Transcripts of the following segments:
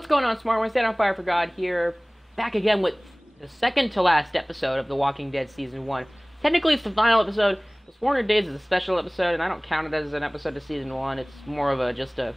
What's going on, Smart One? Stand on Fire for God here. Back again with the second to last episode of The Walking Dead Season 1. Technically, it's the final episode. This 400 Days is a special episode, and I don't count it as an episode of Season 1. It's more of a just a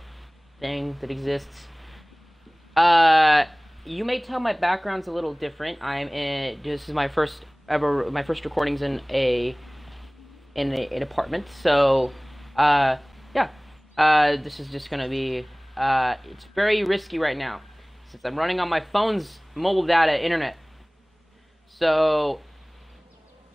thing that exists. Uh, you may tell my background's a little different. I'm in. This is my first ever. My first recordings in a in a, an apartment. So, uh, yeah. Uh, this is just gonna be. Uh, it's very risky right now, since I'm running on my phone's mobile data internet. So,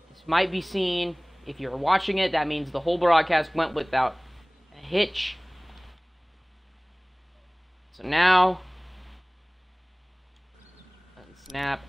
this might be seen. If you're watching it, that means the whole broadcast went without a hitch. So now, snap,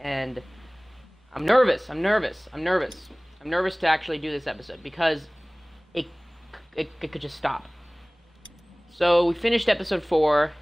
and I'm nervous. I'm nervous. I'm nervous. I'm nervous to actually do this episode because it, it, it could just stop. So we finished episode four.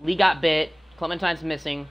Lee got bit. Clementine's missing.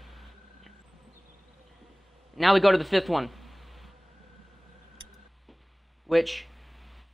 Now we go to the fifth one. Which,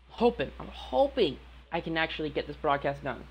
I'm hoping, I'm hoping I can actually get this broadcast done.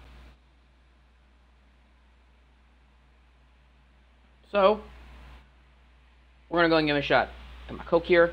So, we're gonna go and give it a shot. Got my Coke here.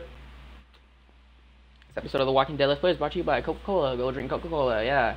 This episode of The Walking Dead Let's Play is brought to you by Coca-Cola. Go drink Coca-Cola, yeah.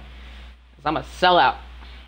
Cause I'm a sellout.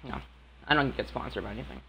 No, I don't get sponsored by anything.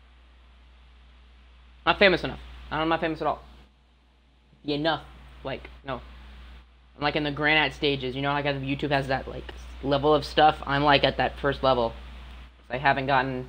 Not famous enough. I'm not famous at all. Yeah, enough. Like, no. I'm like in the granite stages. You know, like YouTube has that like level of stuff. I'm like at that first level. I haven't gotten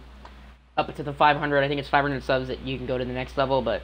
up to the 500. I think it's 500 subs that you can go to the next level, but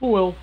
oh well.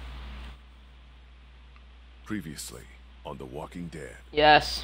Previously on The Walking Dead. Yes.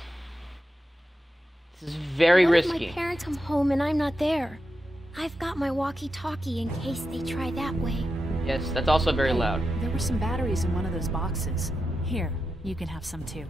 This is very what risky. If my parents come home and I'm not there. I've got my walkie-talkie in case they try that way. Yes, that's also very Hey, loud. There were some batteries in one of those boxes. Here, you can have some too.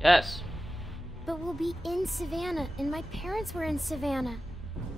Yes. But we'll be in Savannah, and my parents were in Savannah.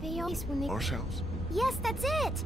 They always when they. Ourselves. Yes, that's it.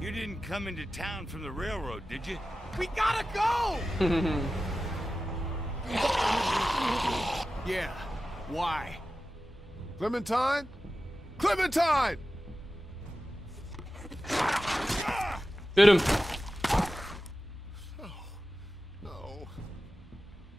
You didn't come into town from the railroad, did you? We gotta go! Yeah. Why? Clementine? Clementine! Hit him. No.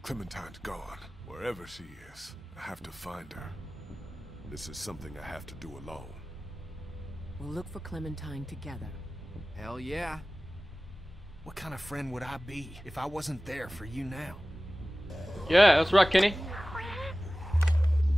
Clementine's gone. Wherever she is, I have to find her. This is something I have to do alone. We'll look for Clementine together. Hell yeah. What kind of friend would I be if I wasn't there for you now? Yeah, that's right, Kenny.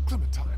Clementine.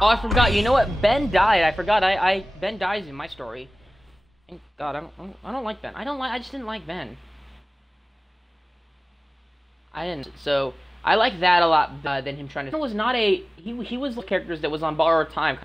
Oh, I forgot. You know what? Ben died. I forgot. I, I Ben dies in my story. Thank God, I don't, I don't, like Ben. I don't like. I just didn't like Ben. I didn't. So I like that a lot uh, than him trying to. It was not a. He he was the characters that was on borrowed time.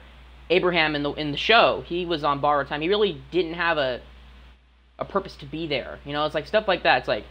Abraham in the in the show, he was on borrowed time. He really didn't have a a purpose to be there. You know, it's like stuff like that. It's like,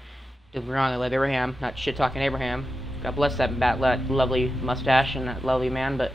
don't be wrong. I love Abraham. Not shit talking Abraham. God bless that bat, lovely mustache and that lovely man. But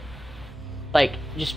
like, just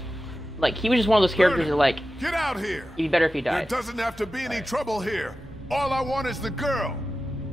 like he was just one of those characters that like Get out here! it'd be better if he There doesn't have to be any trouble here. All I want is the girl.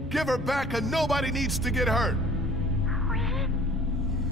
Give her back and nobody needs to get hurt.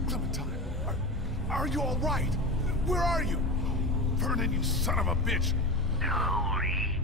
Clementine, are, are you all right? Where are you? Vernon, you son of a bitch. Holy.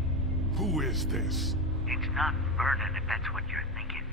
Who is this? It's not Vernon if that's what you're thinking.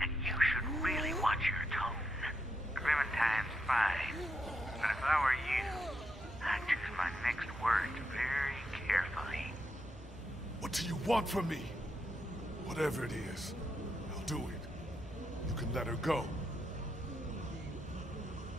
And you should really watch your tone. Clementine's fine. But if I were you, I'd choose my next words very carefully. What do you want from me? Whatever it is, I'll do it. You can let her go.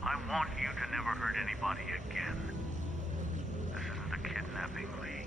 I want you to never hurt anybody again. This isn't a kidnapping, Lee.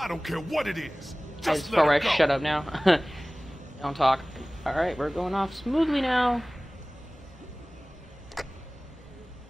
I don't care what it is. Just let far her as go. shut up now. Don't talk. All right, we're going off smoothly now.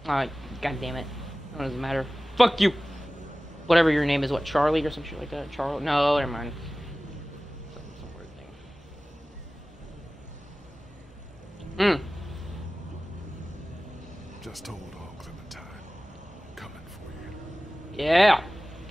Alright, god damn it. It doesn't matter. Fuck you. Whatever your name is, what Charlie or some shit like that. Charlie? No, never mind. Some, some weird thing. Hmm. Just hold on, Clementine. I'm coming for you. Yeah.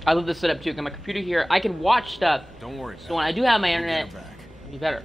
I love this setup too. Got my computer here. I can watch stuff. Don't worry. So when I do have my internet, it'll be better.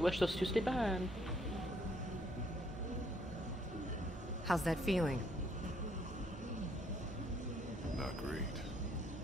Wish those two stayed behind. How's that feeling? Not great.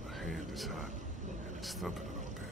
My hand is hot, and it's thumping a little bit.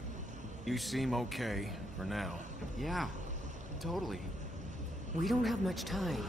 You seem okay for now. Yeah, totally. We don't have much time.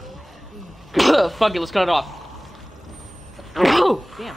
Fuck it, let's cut it off. Oh, damn.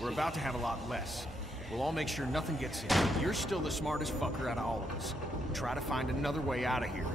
We're about to have a lot less. We'll all make sure nothing gets in. You're still the smartest fucker out of all of us. Try to find another way out of here.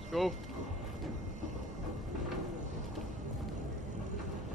Let's go.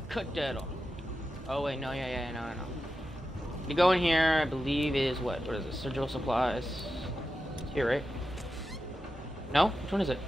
Cut that off. Oh wait, no, yeah, yeah, no, no, no. You go in here, I believe is what? What is it? Surgical supplies. It's here, right? No? Which one is it?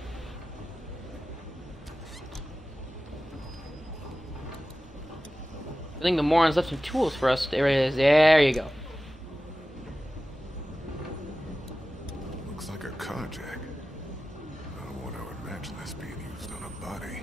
I think the morons left some tools for us. There it is. There you go. Looks like a car jack. I don't want to imagine this being used on a body.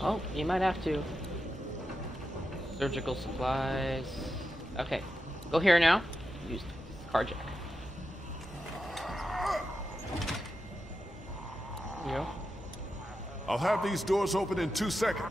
Oh, you might have to. Surgical supplies. Okay. Go here now. Use car jack. There you go. I'll have these doors open in two seconds.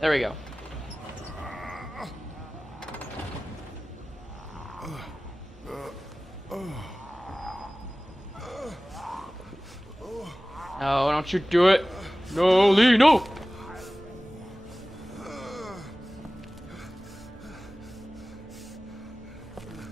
There we go. No, don't you do it. No, Lee, no.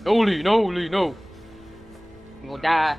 No, Lee, no, Lee, no. Gonna die.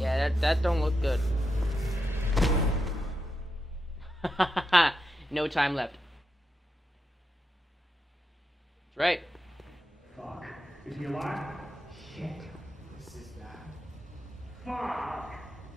Yeah, that, that don't look good. No time left. That's right. Fuck. Is he alive? Shit. This is bad. Fuck.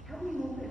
Help me move it.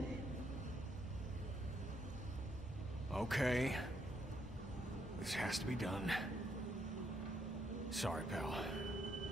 Okay. This has to be done. Sorry, pal.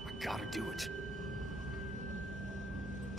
I gotta do it.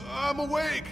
I'm awake!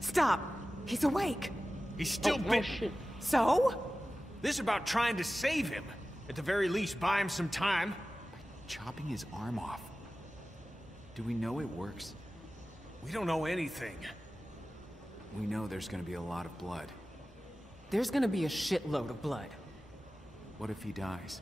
Stop! He's awake! He's still oh, bit. oh. So? This is about trying to save him. At the very least, buy him some time. By chopping his arm off. Do we know it works? We don't know anything. We know there's gonna be a lot of blood. There's gonna be a shitload of blood. What if he dies?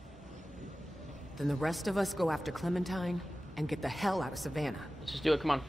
Then the rest of us go after Clementine and get the hell out of Savannah. Let's just do it. Come on.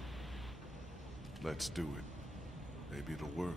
Let's do it. Maybe it'll work.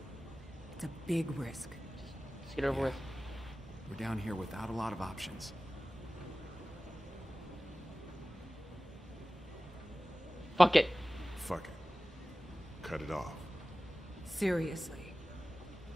It's a big risk. Let's get it over with. We're down here without a lot of options. Fuck it. Fuck it. Cut it off. Seriously.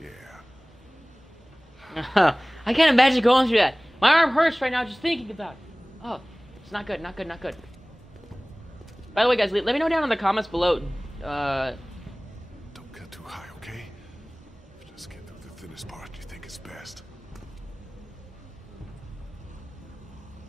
Yeah. I can't imagine going through that. My arm hurts right now just thinking about it. Oh, it's not good, not good, not good. By the way, guys, let let me know down in the comments below. Uh, Don't get too high, okay? Just get through the thinnest part you think is best.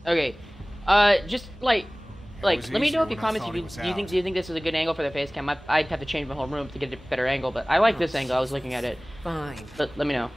Okay. Uh, just like, like, let me know if you when I if you do you think do you think this is a good angle for the face cam. I, I'd have to change my whole room to get a better angle, but I like this angle. I was looking at it, Fine. but let me know.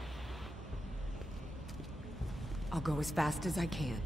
I'll go as fast as I can.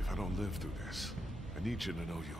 If I don't live through this, I need you to know you.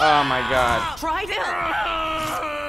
Oh my god. Try to!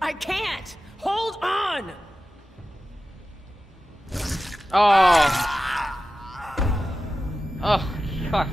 I can't! Hold on! Oh. Oh, fuck.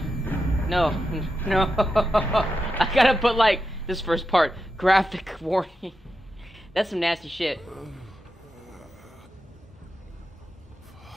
No, no. I gotta put like this first part graphic warning. That's some nasty shit.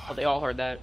Oh, they all heard that.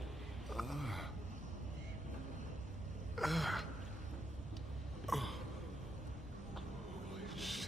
Shit.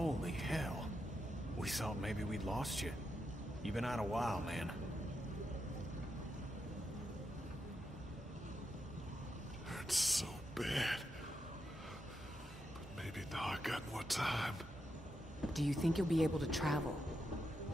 Holy hell. We thought maybe we'd lost you. You've been out a while, man. Hurts so bad. But maybe now I got more time. Do you think you'll be able to travel?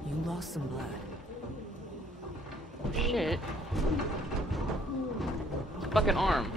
You lost some blood. Oh shit. Fucking arm.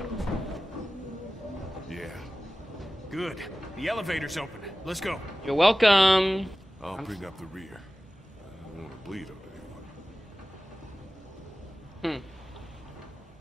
Yeah. Good. The elevator's open. Let's go. You're welcome. I'll I'm bring up the rear. I don't want to bleed on anyone. Hmm.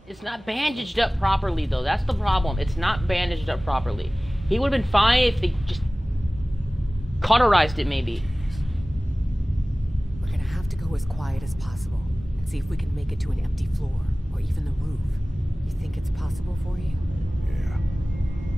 It's not bandaged up properly, though. That's the problem. It's not bandaged up properly. He would have been fine if they just cauterized it, maybe. We're gonna have to go as quiet as possible and see if we can make it to an empty floor or even the roof. You think it's possible for you? Yeah.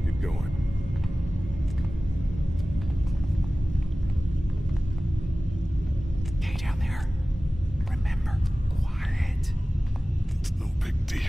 Get going. Hey, down there. Remember, quiet. It's no big deal.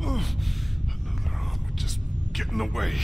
Another arm would just get in the way.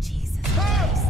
Jesus ah! Christ.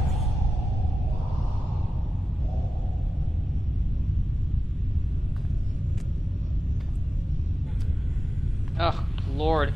Oh, Lord.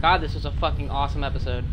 God, this was a fucking awesome episode.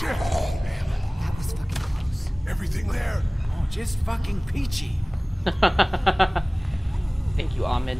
Shit! That was fucking close. Everything there? Just fucking peachy. Thank you, Omid.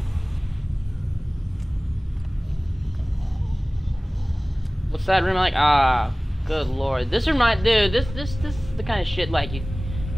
What's that room like? Ah, good lord. This remind, dude. This, this, this is the kind of shit like you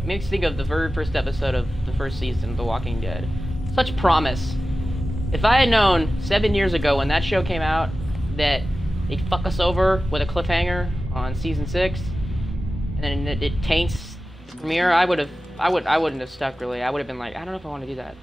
makes think of the very first episode of the first season of The Walking Dead. Such promise. If I had known seven years ago when that show came out that they'd fuck us over with a cliffhanger on season six, and then it, it taints the premiere, I would have, I would, I wouldn't have stuck really. I would have been like, I don't know if I want to do that.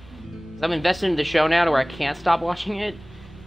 'Cause I'm invested in the show now to where I can't stop watching it.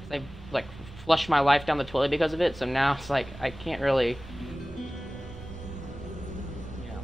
I've like flushed my life down the toilet because of it. So now it's like I can't really. Yeah.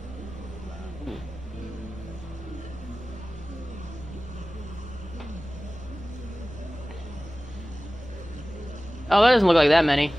Oh, that doesn't look like that many.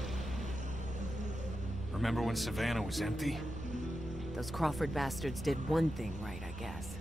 Remember when Savannah was empty? Those Crawford bastards did one thing right, I guess.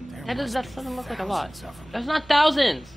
There That, does, that doesn't look like a lot. thousands of 'em. That's not thousands.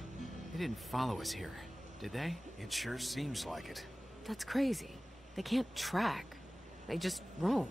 They didn't follow us here, did they? It sure seems like it. That's crazy. They can't track. They just roam.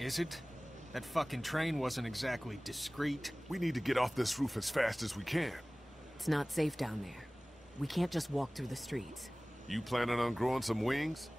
Is it? That fucking train wasn't exactly discreet. We need to get off this roof as fast as we can. It's not safe down there. We can't just walk through the streets. You planning on growing some wings?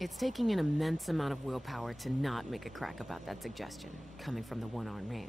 It's taking an immense amount of willpower to not make a crack about that suggestion, coming from the one-armed man.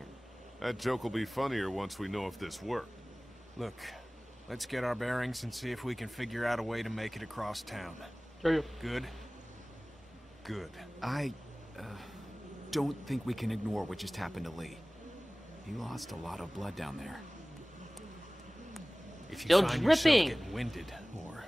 That joke will be funnier once we know if this worked. Look, let's get our bearings and see if we can figure out a way to make it across town. Sure. Good? Good. I uh, don't think we can ignore what just happened to Lee. He lost a lot of blood down there. If you Still find dripping. yourself getting winded, or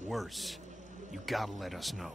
worse, you gotta let us know.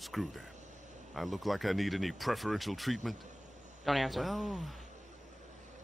Screw that. I look like I need any preferential treatment? Don't answer. Well,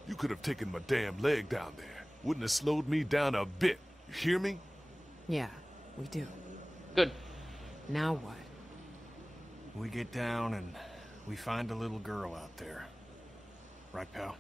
You could have taken my damn leg down there. Wouldn't have slowed me down a bit. You hear me? Yeah, we do. Good. Now what? We get down and we find a little girl out there. Right, pal?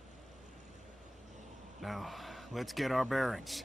Now, let's get our bearings.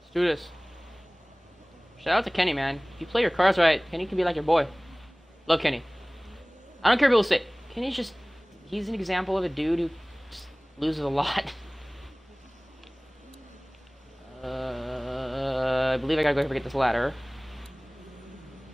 Let's do this. Shout out to Kenny, man. If you play your cards right, Kenny can be like your boy. Love Kenny. I don't care if people say Kenny's just he's an example of a dude who just loses a lot. Uh, I believe I gotta go forget this ladder.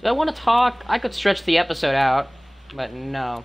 Do I want to talk? I could stretch the episode out, but no.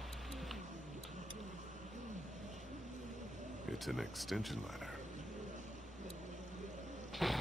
It's an extension ladder.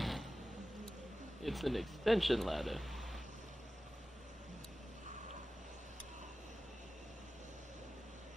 It's an extension ladder.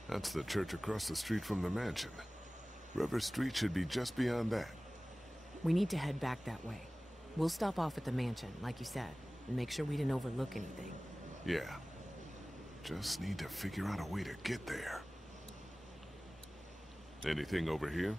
That's the church across the street from the mansion. River Street should be just beyond that. We need to head back that way. We'll stop off at the mansion, like you said, and make sure we didn't overlook anything. Yeah. Just need to figure out a way to get there. Anything over here?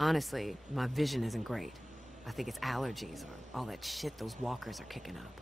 Honestly, my vision isn't great. I think it's allergies or all that shit those walkers are kicking up.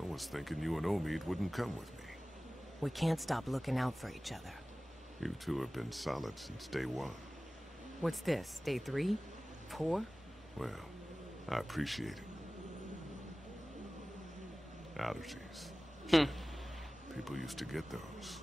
I was thinking you and Omid wouldn't come with me. We can't stop looking out for each other. You two have been solid since day one. What's this? Day three? Four? Well, I appreciate it. Allergies. Hmm. People used to get those.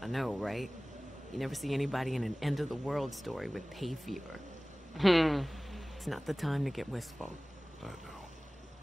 I know, right? You never see anybody in an end of the world story with hay fever. Hmm. It's not the time to get wistful. I know.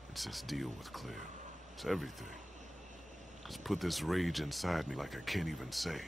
It's this deal with Clem. It's everything. It's put this rage inside me like I can't even say.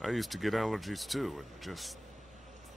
I used to get allergies too, and just...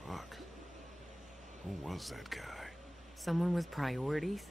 Fuck. Who was that guy? Someone with priorities?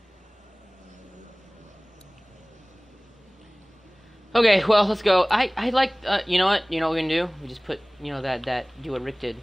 Okay, well, let's go. I, I like, uh, you know what? You know what we're gonna do? We just put, you know, that, that, do what Rick did.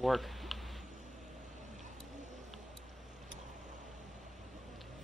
Work.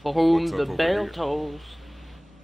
For whom What's the bell here? tolls.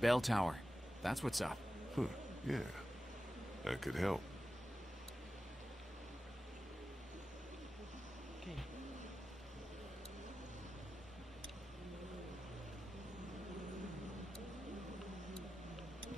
Bell tower. That's what's up. Huh, yeah. That could help. Okay.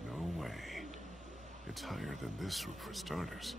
No way. It's higher than this roof for starters.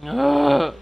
Ugh.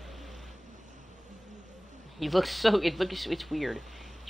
He looks so. It looks. It's weird.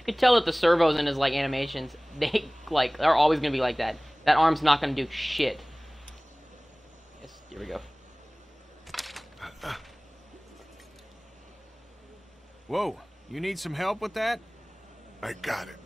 You could tell that the servos in his like animations, they like are always gonna be like that. That arm's not gonna do shit. Yes. Here we go. Whoa, you need some help with that? I got it.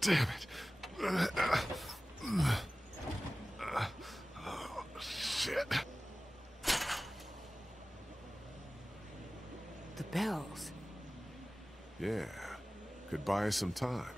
Damn it. Oh, shit. The bells. Yeah. Could buy us some time.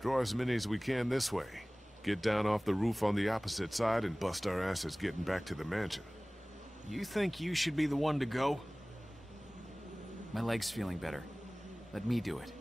Draw as many as we can this way. Get down off the roof on the opposite side and bust our asses getting back to the mansion. You think you should be the one to go? My leg's feeling better. Let me do it.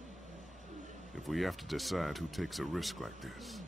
If we have to decide who takes a risk like this,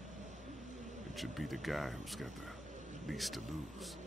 it should be the guy who's got the least to lose.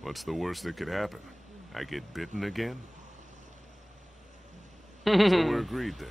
What's the worst that could happen? I get bitten again? so we're agreed then.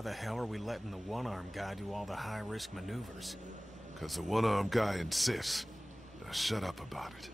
Why the hell are we letting the one-armed guy do all the high-risk maneuvers? Because the one-armed guy insists. Now shut up about it.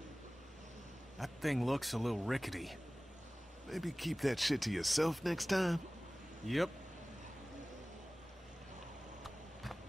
That thing looks a little rickety. Maybe keep that shit to yourself next time? Yep.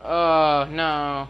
Oh no.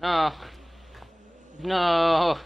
No. No.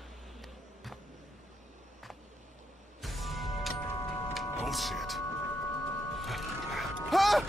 Ah!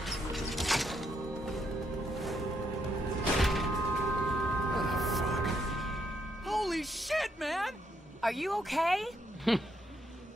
Ah, oh shit. Holy shit, man! Are you okay?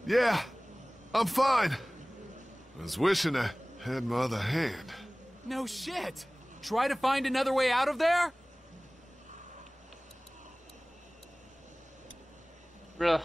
Yeah, I'm fine. I was wishing I had my other hand. No shit! Try to find another way out of there? Ugh.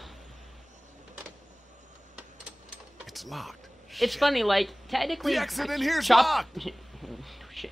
It's locked. It's funny, like technically. The in here's chop-. Shit.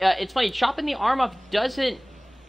Uh, it's funny. Chopping the arm off doesn't.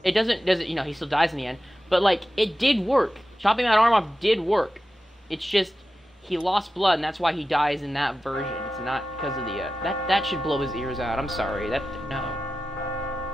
It doesn't. Doesn't. You know, he still dies in the end. But like, it did work. Chopping that arm off did work. It's just he lost blood, and that's why he dies in that version. It's not because of the. Uh, that that should blow his ears out. I'm sorry. That no.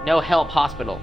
No help hospital.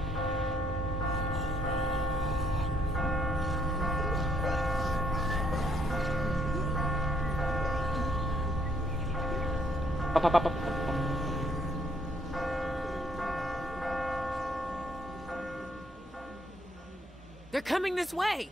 They're coming this way.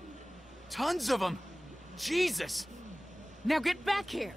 Tons of them! Jesus! Now get back here.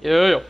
Yeah. yeah.